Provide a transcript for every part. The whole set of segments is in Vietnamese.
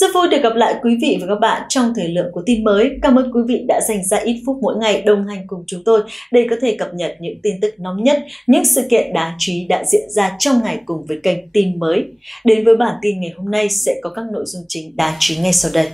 Rất vui được gặp lại quý vị và các bạn trong thời lượng của tin mới. Cảm ơn quý vị đã dành ra ít phút mỗi ngày đồng hành cùng chúng tôi để có thể cập nhật những tin tức nóng nhất, những sự kiện đáng chú ý đã diễn ra trong ngày cùng với kênh tin mới. Đến với bản tin ngày hôm nay sẽ có các nội dung chính đáng chú ý ngay sau đây.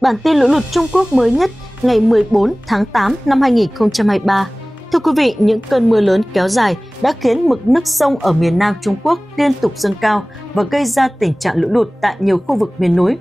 Bản tin lũ lụt Trung Quốc mới nhất ngày 14 tháng 8 năm 2023 Thưa quý vị, những cơn mưa lớn kéo dài đã khiến mực nước sông ở miền Nam Trung Quốc liên tục dâng cao và gây ra tình trạng lũ lụt tại nhiều khu vực miền núi.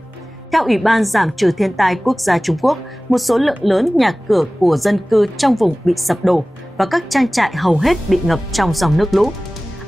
Theo Ủy ban Giảm trừ thiên tai quốc gia Trung Quốc, một số lượng lớn nhà cửa của dân cư trong vùng bị sập đổ và các trang trại hầu hết bị ngập trong dòng nước lũ.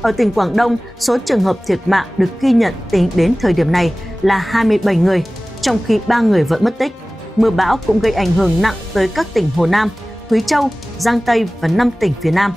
Ở tỉnh Quảng Đông, số trường hợp thiệt mạng được ghi nhận tính đến thời điểm này là 27 người, trong khi 3 người vẫn mất tích. Mưa bão cũng gây ảnh hưởng nặng tới các tỉnh Hồ Nam, Quý Châu, Giang Tây và 5 tỉnh phía Nam.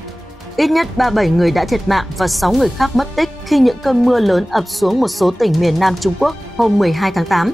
Ít nhất 37 người đã thiệt mạng và 6 người khác mất tích khi những cơn mưa lớn ập xuống một số tỉnh miền Nam Trung Quốc hôm 12 tháng 8.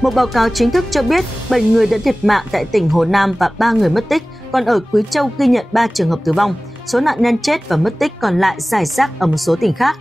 Một báo cáo chính thức cho biết 7 người đã thiệt mạng tại tỉnh Hồ Nam và 3 người mất tích, còn ở Quý Châu ghi nhận 3 trường hợp tử vong. Số nạn nhân chết và mất tích còn lại giải rác ở một số tỉnh khác.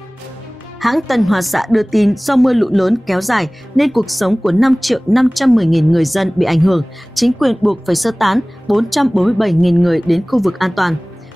Hãng Tân Hoa Xã đưa tin do mưa lũ lớn kéo dài nên cuộc sống của 5 triệu 510 nghìn người dân bị ảnh hưởng. Chính quyền buộc phải sơ tán 447 nghìn người đến khu vực an toàn.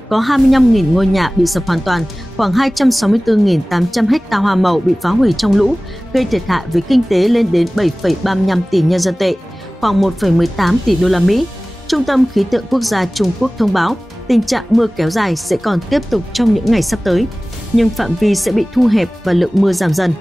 Có 25.000 ngôi nhà bị sập hoàn toàn, khoảng 264.800 ha hoa màu bị phá hủy trong lũ, gây thiệt hại với kinh tế lên đến 7,35 tỷ nhân dân tệ, khoảng 1,18 tỷ đô la Mỹ. Trung tâm Khí tượng Quốc gia Trung Quốc thông báo tình trạng mưa kéo dài sẽ còn tiếp tục trong những ngày sắp tới nhưng phạm vi sẽ bị thu hẹp và lượng mưa giảm dần.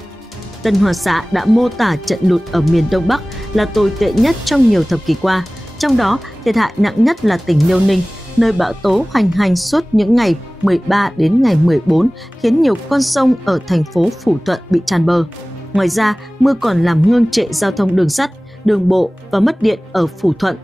Tân Hoa Xã đã mô tả trận lụt ở miền Đông Bắc là tồi tệ nhất trong nhiều thập kỷ qua, trong đó thiệt hại nặng nhất là tỉnh Liêu Ninh, nơi bão tố hoành hành suốt những ngày 13 đến ngày 14 khiến nhiều con sông ở thành phố Phủ Thuận bị tràn bờ. Ngoài ra, mưa còn làm ngưng trệ giao thông đường sắt, đường bộ và mất điện ở Phủ Thuận.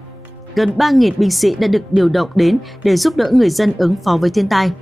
Gần 3.000 binh sĩ đã được điều động đến để giúp đỡ người dân ứng phó với thiên tai.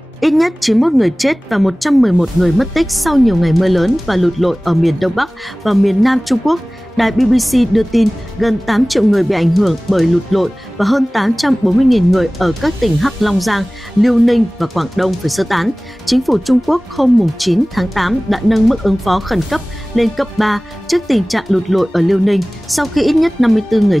Ít nhất 91 người chết và 111 người mất tích sau nhiều ngày mưa lớn và lụt lội ở miền Đông Bắc và miền Nam Trung Quốc. Đài BBC đưa tin gần 8 triệu người bị ảnh hưởng bởi lụt lội và hơn 840.000 người ở các tỉnh Hắc Long Giang, Liêu Ninh và Quảng Đông phải sơ tán. Chính phủ Trung Quốc hôm 9 tháng 8 đã nâng mức ứng phó khẩn cấp lên cấp 3 trước tình trạng lụt lội ở Liêu Ninh sau khi ít nhất 54 người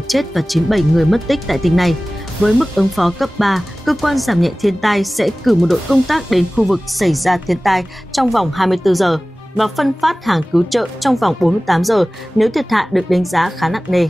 chết và 97 người mất tích tại tỉnh này. Với mức ứng phó cấp 3, cơ quan giảm nhẹ thiên tai sẽ cử một đội công tác đến khu vực xảy ra thiên tai trong vòng 24 giờ và phân phát hàng cứu trợ trong vòng 48 giờ nếu thiệt hại được đánh giá khá nặng nề.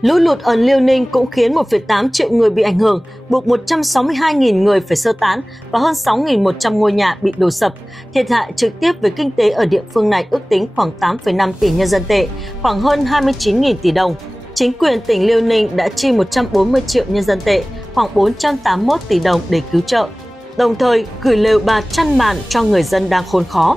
Lũ lụt ở Liêu Ninh cũng khiến 1,8 triệu người bị ảnh hưởng, buộc 162.000 người phải sơ tán và hơn 6.100 ngôi nhà bị đổ sập. Thiệt hại trực tiếp về kinh tế ở địa phương này ước tính khoảng 8,5 tỷ nhân dân tệ, khoảng hơn 29.000 tỷ đồng chính quyền tỉnh Liêu Ninh đã chi 140 triệu nhân dân tệ, khoảng 481 tỷ đồng để cứu trợ, đồng thời gửi lều bạt chăn màn cho người dân đang khốn khó.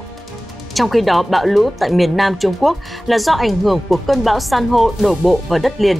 Trong khi đó, bão lũ tại miền Nam Trung Quốc là do ảnh hưởng của cơn bão san hô đổ bộ vào đất liền.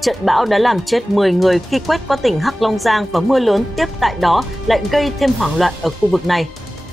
Trận bão đã làm chết 10 người khi quét qua tỉnh Hắc Long Giang và mưa lớn tiếp tại đó lại gây thêm hoảng loạn ở khu vực này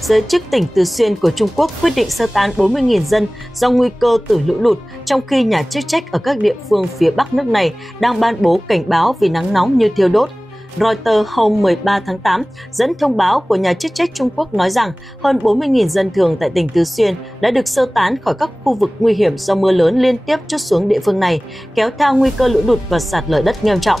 giới chức tỉnh Từ Xuyên của Trung Quốc quyết định sơ tán 40.000 dân do nguy cơ tử lũ lụt, trong khi nhà chức trách ở các địa phương phía Bắc nước này đang ban bố cảnh báo vì nắng nóng như thiêu đốt. Reuters hôm 13 tháng 8 dẫn thông báo của nhà chức trách Trung Quốc nói rằng hơn 40.000 dân thường tại tỉnh Tứ Xuyên đã được sơ tán khỏi các khu vực nguy hiểm do mưa lớn liên tiếp chút xuống địa phương này, kéo theo nguy cơ lũ lụt và sạt lở đất nghiêm trọng.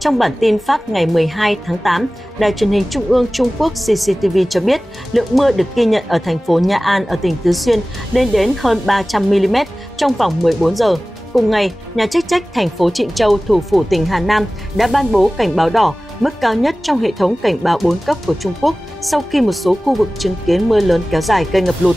Trong bản tin phát ngày 12 tháng 8, Đài truyền hình Trung ương Trung Quốc CCTV cho biết lượng mưa được ghi nhận ở thành phố Nha An ở tỉnh Tứ Xuyên lên đến hơn 300 mm trong vòng 14 giờ. Cùng ngày, nhà chức trách thành phố Trịnh Châu, thủ phủ tỉnh Hà Nam đã ban bố cảnh báo đỏ, mức cao nhất trong hệ thống cảnh báo 4 cấp của Trung Quốc sau khi một số khu vực chứng kiến mưa lớn kéo dài gây ngập lụt.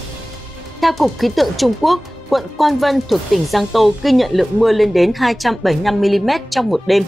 Theo Cục Khí tượng Trung Quốc, quận Quan Vân thuộc tỉnh Giang Tô ghi nhận lượng mưa lên đến 275 mm trong một đêm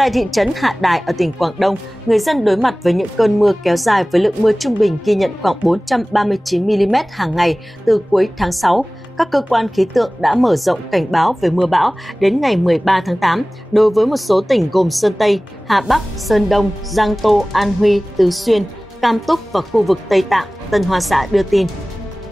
Tại thị trấn Hạ Đài ở tỉnh Quảng Đông, người dân đối mặt với những cơn mưa kéo dài với lượng mưa trung bình ghi nhận khoảng 439 mm hàng ngày từ cuối tháng 6. Các cơ quan khí tượng đã mở rộng cảnh báo về mưa bão đến ngày 13 tháng 8 đối với một số tỉnh gồm Sơn Tây, Hà Bắc, Sơn Đông, Giang Tô, An Huy, Tứ Xuyên, Cam Túc và khu vực Tây Tạng, Tân Hoa Xã đưa tin.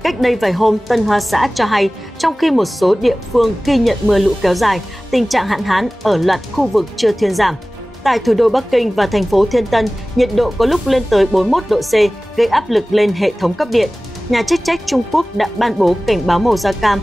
Cách đây vài hôm, Tân Hoa xã cho hay, trong khi một số địa phương ghi nhận mưa lũ kéo dài, tình trạng hạn hán ở loạt khu vực chưa thuyên giảm. Tại thủ đô Bắc Kinh và thành phố Thiên Tân, nhiệt độ có lúc lên tới 41 độ C, gây áp lực lên hệ thống cấp điện. Nhà chức trách Trung Quốc đã ban bố cảnh báo màu da cam,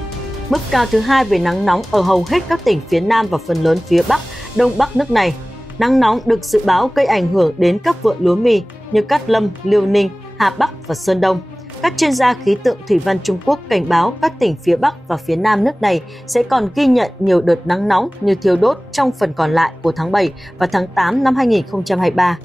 mức cao thứ hai về nắng nóng ở hầu hết các tỉnh phía Nam và phần lớn phía Bắc, Đông Bắc nước này. Nắng nóng được dự báo gây ảnh hưởng đến các vựa lúa mì như Cát Lâm, Liêu Ninh, Hà Bắc và Sơn Đông. Các chuyên gia khí tượng thủy văn Trung Quốc cảnh báo các tỉnh phía Bắc và phía Nam nước này sẽ còn ghi nhận nhiều đợt nắng nóng như thiêu đốt trong phần còn lại của tháng 7 và tháng 8 năm 2023.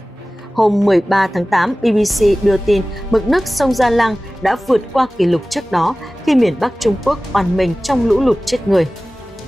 Hôm 13 tháng 8, BBC đưa tin mực nước sông Gia Lăng đã vượt qua kỷ lục trước đó khi miền Bắc Trung Quốc oàn mình trong lũ lụt chết người.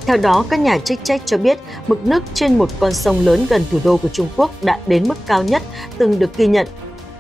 Theo đó, các nhà chức trách cho biết mực nước trên một con sông lớn gần thủ đô của Trung Quốc đã đến mức cao nhất từng được ghi nhận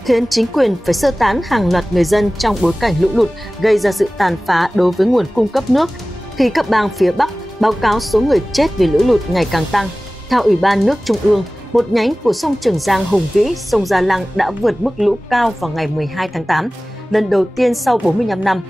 khiến chính quyền phải sơ tán hàng loạt người dân trong bối cảnh lũ lụt gây ra sự tàn phá đối với nguồn cung cấp nước khi các bang phía Bắc báo cáo số người chết vì lũ lụt ngày càng tăng. Theo Ủy ban nước Trung ương, một nhánh của sông Trường Giang Hùng Vĩ, sông Gia Lăng đã vượt mức lũ cao vào ngày 12 tháng 8, lần đầu tiên sau 45 năm.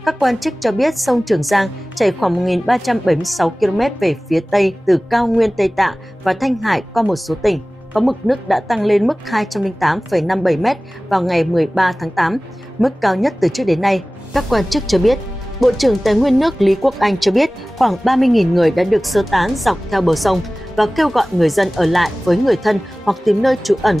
Các quan chức cho biết sông Trường Giang chảy khoảng 1.376 km về phía Tây từ cao nguyên Tây Tạng và Thanh Hải qua một số tỉnh có mực nước đã tăng lên mức 208,57 m vào ngày 13 tháng 8, mức cao nhất từ trước đến nay. Các quan chức cho biết, Bộ trưởng Tài nguyên nước Lý Quốc Anh cho biết khoảng 30.000 người đã được sơ tán dọc theo bờ sông và kêu gọi người dân ở lại với người thân hoặc tìm nơi trú ẩn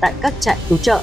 tại các trại cứu trợ.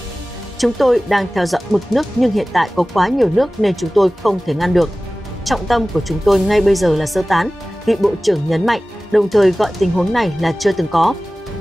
Chúng tôi đang theo dõi mực nước nhưng hiện tại có quá nhiều nước nên chúng tôi không thể ngăn được. Trọng tâm của chúng tôi ngay bây giờ là sơ tán, vị Bộ trưởng nhấn mạnh, đồng thời gọi tình huống này là chưa từng có.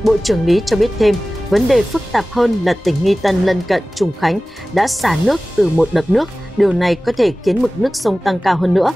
Bộ trưởng Lý cho biết thêm, vấn đề phức tạp hơn là tỉnh Nghi Tân lân cận Trùng Khánh đã xả nước từ một đập nước, điều này có thể khiến mực nước sông tăng cao hơn nữa.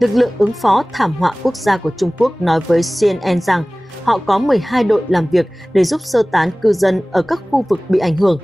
Lực lượng ứng phó thảm họa quốc gia của Trung Quốc nói với CNN rằng họ có 12 đội làm việc để giúp sơ tán cư dân ở các khu vực bị ảnh hưởng.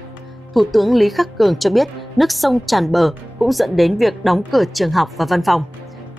Thủ tướng Lý Khắc Cường cho biết nước sông tràn bờ cũng dẫn đến việc đóng cửa trường học và văn phòng,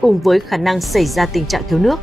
cùng với khả năng xảy ra tình trạng thiếu nước.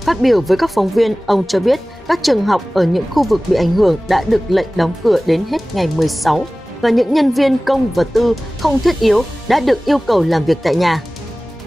Phát biểu với các phóng viên, ông cho biết các trường học ở những khu vực bị ảnh hưởng đã được lệnh đóng cửa đến hết ngày 16 và những nhân viên công và tư không thiết yếu đã được yêu cầu làm việc tại nhà.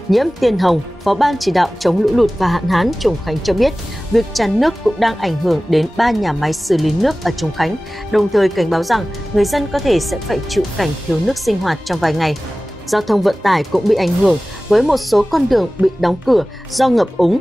Nhiễm Tiên Hồng, Phó Ban Chỉ đạo chống lũ lụt và hạn hán Trùng Khánh cho biết, việc tràn nước cũng đang ảnh hưởng đến ba nhà máy xử lý nước ở Trùng Khánh, đồng thời cảnh báo rằng người dân có thể sẽ phải chịu cảnh thiếu nước sinh hoạt trong vài ngày. Giao thông vận tải cũng bị ảnh hưởng với một số con đường bị đóng cửa do ngập úng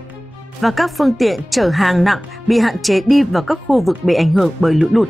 và các phương tiện chở hàng nặng bị hạn chế đi vào các khu vực bị ảnh hưởng bởi lũ lụt.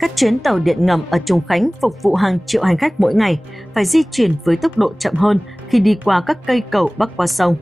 Các chuyến tàu điện ngầm ở Trùng Khánh phục vụ hàng triệu hành khách mỗi ngày phải di chuyển với tốc độ chậm hơn khi đi qua các cây cầu bắc qua sông.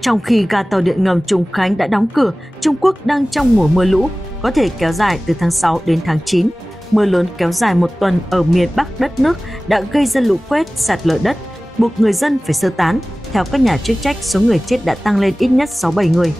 Trong khi ga tàu điện ngầm Trùng Khánh đã đóng cửa, Trung Quốc đang trong mùa mưa lũ, có thể kéo dài từ tháng 6 đến tháng 9. Mưa lớn kéo dài một tuần ở miền Bắc đất nước đã gây ra lũ quét, sạt lở đất, buộc người dân phải sơ tán. Theo các nhà chức trách, số người chết đã tăng lên ít nhất 6-7 người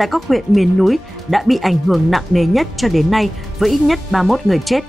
tại các huyện miền núi đã bị ảnh hưởng nặng nề nhất cho đến nay với ít nhất 31 người chết.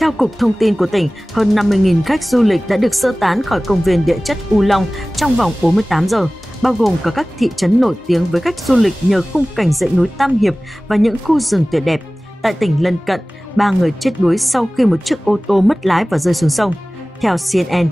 Theo Cục Thông tin của tỉnh, hơn 50.000 khách du lịch đã được sơ tán khỏi công viên địa chất U Long trong vòng 48 giờ, bao gồm cả các thị trấn nổi tiếng với khách du lịch nhờ khung cảnh dãy núi Tam Hiệp và những khu rừng tuyệt đẹp. Tại tỉnh lân cận, ba người chết đuối sau khi một chiếc ô tô mất lái và rơi xuống sông. Theo CNN,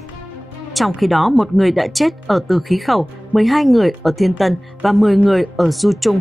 trong khi đó, một người đã chết ở Từ Khí Khẩu, 12 người ở Thiên Tân và 10 người ở Du Trung,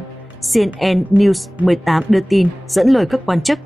CNN News 18 đưa tin dẫn lời các quan chức.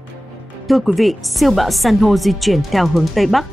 Thưa quý vị, siêu bão san hô di chuyển theo hướng Tây Bắc,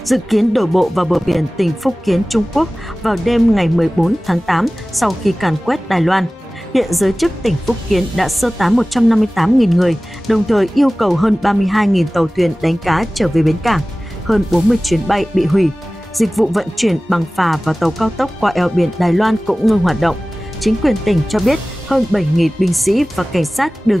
dự kiến đổ bộ vào bờ biển tỉnh Phúc Kiến, Trung Quốc vào đêm ngày 14 tháng 8 sau khi càn quét Đài Loan. Hiện giới chức tỉnh Phúc Kiến đã sơ tán 158.000 người, đồng thời yêu cầu hơn 32.000 tàu thuyền đánh cá trở về bến cảng. Hơn 40 chuyến bay bị hủy. Dịch vụ vận chuyển bằng phà và tàu cao tốc qua eo biển Đài Loan cũng ngừng hoạt động. Chính quyền tỉnh cho biết hơn 7.000 binh sĩ và cảnh sát được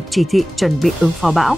chỉ thị chuẩn bị ứng phó bão.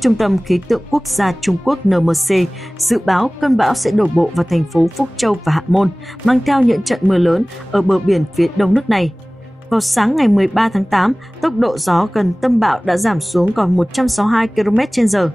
Trung tâm Khí tượng Quốc gia Trung Quốc NMC dự báo cơn bão sẽ đổ bộ vào thành phố Phúc Châu và Hạ Môn, mang theo những trận mưa lớn ở bờ biển phía đông nước này. Vào sáng ngày 13 tháng 8, tốc độ gió gần tâm bão đã giảm xuống còn 162 km/h.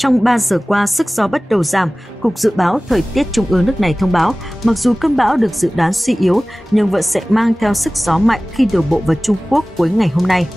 Trong 3 giờ qua, sức gió bắt đầu giảm, Cục Dự báo Thời tiết Trung ương nước này thông báo, mặc dù cơn bão được dự đoán suy yếu, nhưng vẫn sẽ mang theo sức gió mạnh khi đổ bộ vào Trung Quốc cuối ngày hôm nay.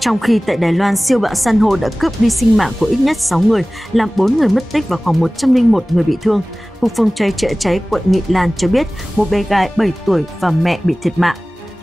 Trong khi tại Đài Loan, siêu bão san hô đã cướp đi sinh mạng của ít nhất 6 người, làm 4 người mất tích và khoảng 101 người bị thương. Cục phòng cháy chữa cháy quận Nghị Lan cho biết một bé gái 7 tuổi và mẹ bị thiệt mạng.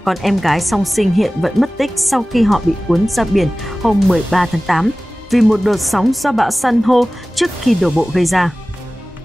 Còn em gái song sinh hiện vẫn mất tích sau khi họ bị cuốn ra biển hôm 13 tháng 8 vì một đợt sóng do bão san hô trước khi đổ bộ gây ra.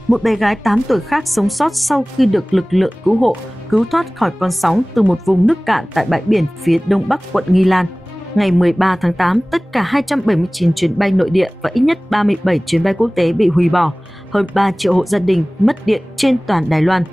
Một bé gái 8 tuổi khác sống sót sau khi được lực lượng cứu hộ cứu thoát khỏi con sóng từ một vùng nước cạn tại bãi biển phía đông bắc quận Nghi Lan. Ngày 13 tháng 8, tất cả 279 chuyến bay nội địa và ít nhất 37 chuyến bay quốc tế bị hủy bỏ. Hơn 3 triệu hộ gia đình mất điện trên toàn Đài Loan.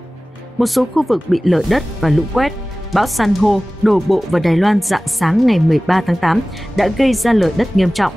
Một số khu vực bị lở đất và lũ quét. Bão san hô đổ bộ vào Đài Loan dạng sáng ngày 13 tháng 8 đã gây ra lở đất nghiêm trọng.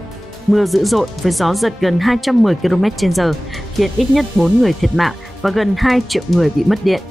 Mưa dữ dội với gió giật gần 210 km/h khiến ít nhất 4 người thiệt mạng và gần 2 triệu người bị mất điện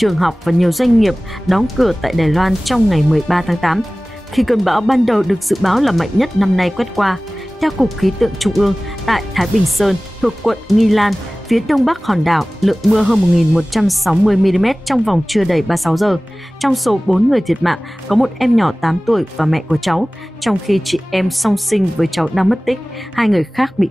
trường học và nhiều doanh nghiệp đóng cửa tại Đài Loan trong ngày 13 tháng 8, khi cơn bão ban đầu được dự báo là mạnh nhất năm nay quét qua. Theo Cục Khí tượng Trung ương, tại Thái Bình Sơn, thuộc quận Nghi Lan, phía đông bắc hòn đảo, lượng mưa hơn 1.160 mm trong vòng chưa đầy 36 giờ. Trong số 4 người thiệt mạng, có một em nhỏ 8 tuổi và mẹ của cháu, trong khi chị em song sinh với cháu đang mất tích, hai người khác bị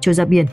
trôi ra biển.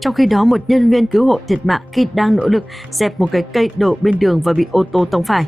Trong khi đó, một nhân viên cứu hộ thiệt mạng khi đang nỗ lực dẹp một cái cây đổ bên đường và bị ô tô tông phải.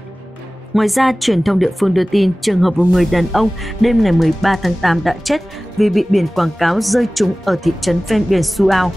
Ngoài ra, truyền thông địa phương đưa tin trường hợp một người đàn ông đêm ngày 13 tháng 8 đã chết vì bị biển quảng cáo rơi trúng ở thị trấn ven biển Suao.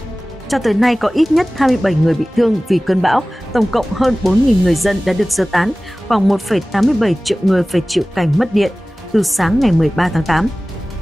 Cho tới nay có ít nhất 27 người bị thương vì cơn bão, tổng cộng hơn 4.000 người dân đã được sơ tán, khoảng 1,87 triệu người phải chịu cảnh mất điện từ sáng ngày 13 tháng 8.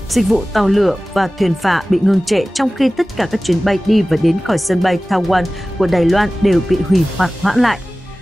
Dịch vụ tàu lửa và thuyền phà bị ngừng trệ trong khi tất cả các chuyến bay đi và đến khỏi sân bay Taiwan của Đài Loan đều bị hủy hoặc hoãn lại.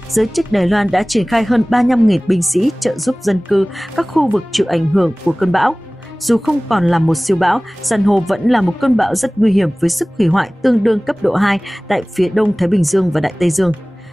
Giới chức Đài Loan đã triển khai hơn 35.000 binh sĩ trợ giúp dân cư các khu vực chịu ảnh hưởng của cơn bão. Dù không còn là một siêu bão, san hô vẫn là một cơn bão rất nguy hiểm với sức hủy hoại tương đương cấp độ 2 tại phía đông Thái Bình Dương và Đại Tây Dương.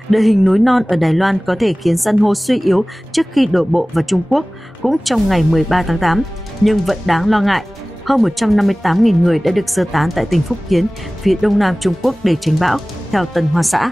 Địa hình núi non ở Đài Loan có thể khiến san hô suy yếu trước khi đổ bộ vào Trung Quốc, cũng trong ngày 13 tháng 8 nhưng vẫn đáng lo ngại. Hơn 158.000 người đã được sơ tán tại tỉnh Phúc Kiến, phía đông nam Trung Quốc để tránh bão, theo Tân Hoa Xã.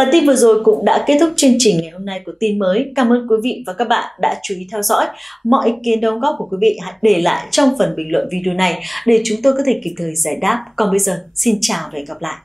Bản tin vừa rồi cũng đã kết thúc chương trình ngày hôm nay của tin mới. Cảm ơn quý vị và các bạn đã chú ý theo dõi. Mọi ý kiến đóng góp của quý vị hãy để lại trong phần bình luận video này để chúng tôi có thể kịp thời giải đáp. Còn bây giờ, xin chào và hẹn gặp lại.